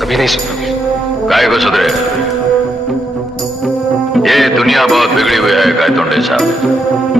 कभी नहीं सुधरोगे काय को सुधरे। ये दुनिया बहुत बिगड़ी हुई है, गायतोंडे साहब।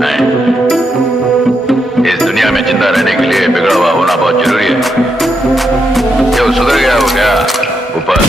नहीं। इस दुनिया में ज़िंदा रहने के लिए बिगड़ा हुआ होना बहुत ज़रूरी है। जो सुधर गया हो क्या ऊपर।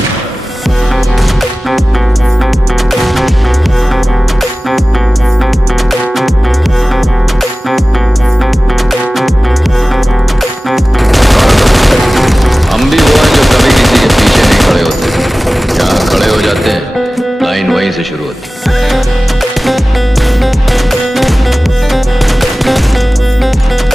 जाते हैं। लाइन वहीं से शुरू होती।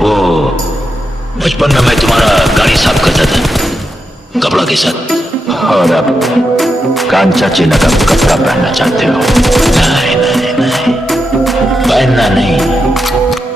है बचपन में मैं तुम्हारा गाड़ी साफ़ करता था। कपड़ा के साथ। और अब कांचा चीना का कपड़ा पहनना चाहते हो? नहीं नहीं नहीं। पहनना नहीं।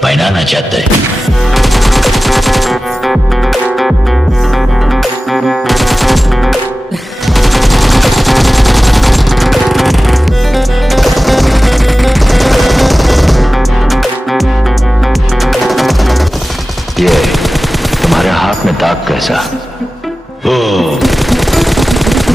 पहनाना चाहते ये तुम्हारे हाथ में दाग कैसा?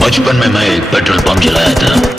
बचपन में मैं एक पेट्रोल पंप चलाया था।